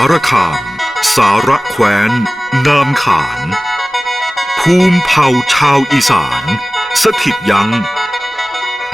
ารคาม สาระแคว้น นามขาน ภูมิเผ่าชาวอีสาน สถิตยัง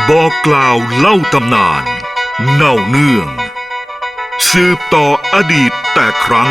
บอกกล่าวเล่าตำนาน เน่าเนื่อง สืบต่ออดีตแต่ครั้ง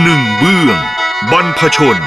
หนึ่งเบื้อง บรรพชน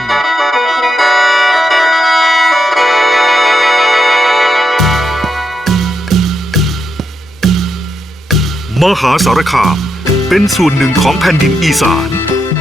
มหาสารคาม เป็นส่วนหนึ่งของแผ่นดินอีสาน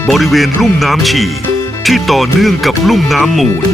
บริเวณลุ่มน้ำฉีที่ต่อเนื่องกับลุ่มน้ำมูล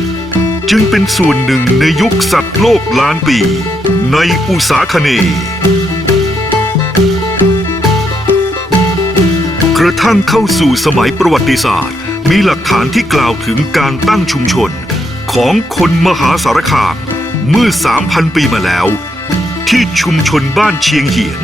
จึงเป็นส่วนหนึ่งในยุคสัตว์โลกล้านปี ในอุษาคเนย์กระทั่งเข้าสู่สมัยประวัติศาสตร์ มีหลักฐานที่กล่าวถึงการตั้งชุมชนของคนมหาสารคามเมื่อ 3,000 ปีมาแล้ว ที่ชุมชนบ้านเชียงเหียน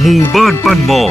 หมู่บ้านป้านหม้อ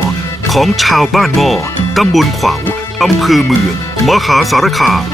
ของชาวบ้านหม้อตำบลขวาวอำเภอเมือง มหาสารคาม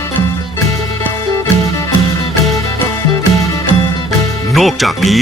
นอกจากนี้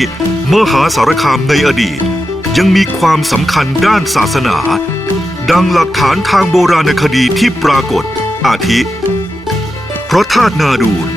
มหาสารคามในอดีต ยังมีความสำคัญด้านศาสนา ดังหลักฐานทางโบราณคดีที่ปรากฏ อาทิ พระธาตุนาดูน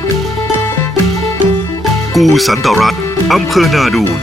กูสันตรัตอำเภอนาดูน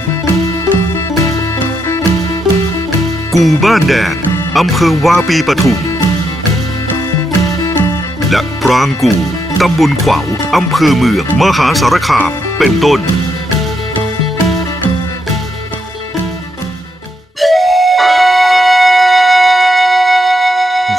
กูบ้านแดง อำเภอวาปีปทุม และปรางกูตำบลขวาวอำเภอเมืองมหาสารคามเป็นต้น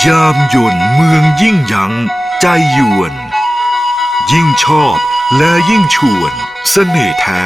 ยามยนเมืองยิ่งยังใจยวน ยิ่งชอบและยิ่งชวนเสน่ห์แท้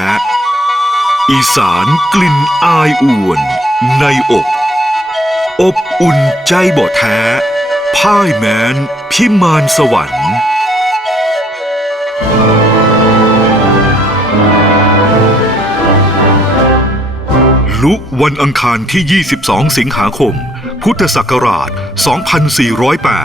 อีสานกลิ่นอายอวน ในอก อบอุ่นใจบ่แท้ พ่ายแม้น พิมานสวรรค์ลุวันอังคารที่ 22 สิงหาคม พุทธศักราช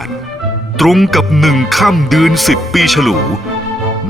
2408 ตรงกับหนึ่งค่ำเดือน 10 ปีฉลู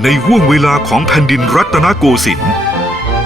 ในห่วงเวลาของแผ่นดินรัตนโกสินทร์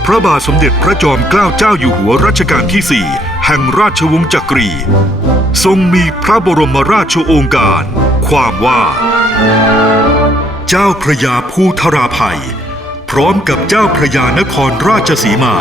พระบาทสมเด็จพระจอมเกล้าเจ้าอยู่หัวรัชกาลที่ 4 แห่งราชวงศ์จักรี ทรงมีพระบรมราชโองการ ความว่า เจ้าพระยาภูทราภัย พร้อมกับเจ้าพระยานครราชสีมา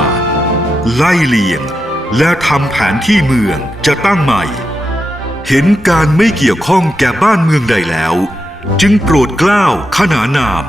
ไล่เลียงและทำแผนที่เมืองจะตั้งใหม่ เห็นการไม่เกี่ยวข้องแก่บ้านเมืองใดแล้ว จึงโปรดกล้าวขนานนาม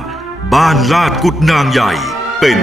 บ้านลาดกุดนางใหญ่เป็น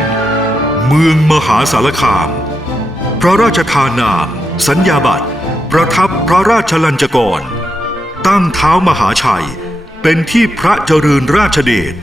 เมืองมหาสารคาม พระราชทานนาม สัญญาบัตรประทับพระราชลัญจกร ตั้งเท้ามหาชัย เป็นที่พระเจริญราชเดช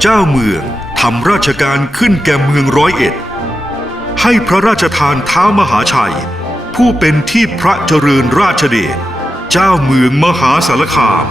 เจ้าเมืองทำราชการขึ้นแก่เมืองร้อยเอ็ด ให้พระราชทานเท้ามหาชัย ผู้เป็นที่พระเจริญราชเดชเจ้าเมืองมหาสารคาม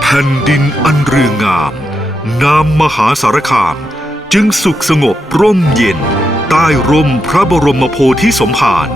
แผ่นดินอันเรืองงาม นามมหาสารคามจึงสุขสงบร่มเย็น ใต้ร่มพระบรมโพธิสมภาร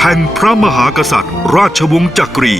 แห่งพระมหากษัตริย์ ราชวงศ์จักรี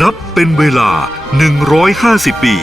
นับเป็นเวลา 150 ปี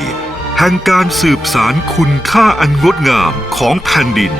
แห่งการสืบสารคุณค่าอันงดงามของแผ่นดิน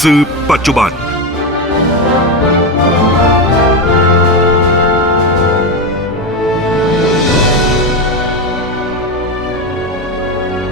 สืบปัจจุบัน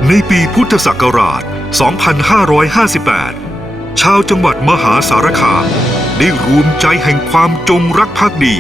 ในปีพุทธศักราช 2558 ชาวจังหวัดมหาสารคามได้รวมใจแห่งความจงรักภักดี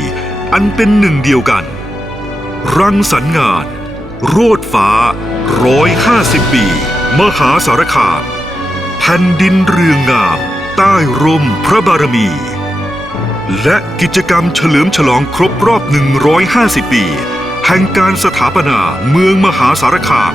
อันเป็นหนึ่งเดียวกัน รังสรรค์งาน โรดฟ้าร้อยห้าสิบปี มหาสารคามแผ่นดินเรืองงาม ใต้ร่มพระบารมี และกิจกรรมเฉลิมฉลองครบรอบ 150 ปี แห่งการสถาปนาเมืองมหาสารคาม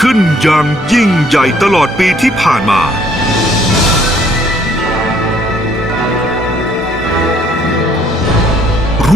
ขึ้นอย่างยิ่งใหญ่ตลอดปีที่ผ่านมา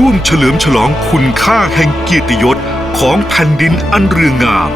ร่วมเฉลิมฉลองคุณค่าแห่งเกียรติยศของแผ่นดินอันเรืองงาม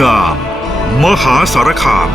นาม มหาสารคาม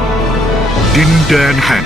ดินแดนแห่ง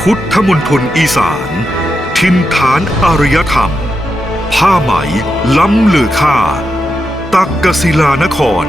พุทธมณฑลอีสาน ทินฐานอารยธรรม ผ้าไหมล้ำเลือค่า ตักกศิลานคร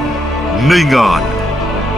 ในงาน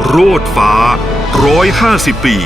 โรดฟ้าร้อยห้าสิบปี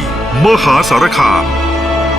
มหาสารคาม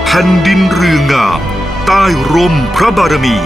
แผ่นดินเรืองงาม ใต้ร่มพระบารมี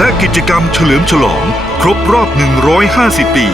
และกิจกรรมเฉลิมฉลองครบรอบ 150 ปี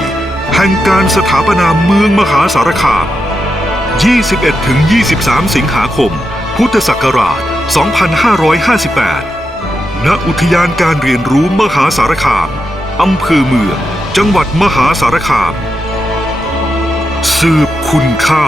แห่งการสถาปนาเมืองมหาสารคาม 21ถึง23 สิงหาคม พุทธศักราช 2558 ณ อุทยานการเรียนรู้มหาสารคาม อำเภอเมือง จังหวัดมหาสารคาม สืบคุณค่า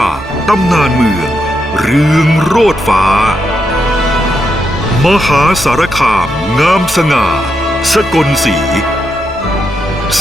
ตำนานเมือง เรืองโรดฟ้า มหาสารคามงามสง่า สกลสี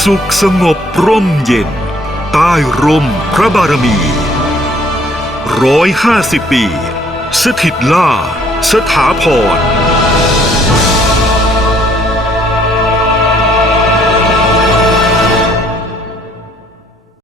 สุขสงบร่มเย็น ใต้ร่มพระบารมีร้อยห้าสิบปี สถิตล่า สถาพร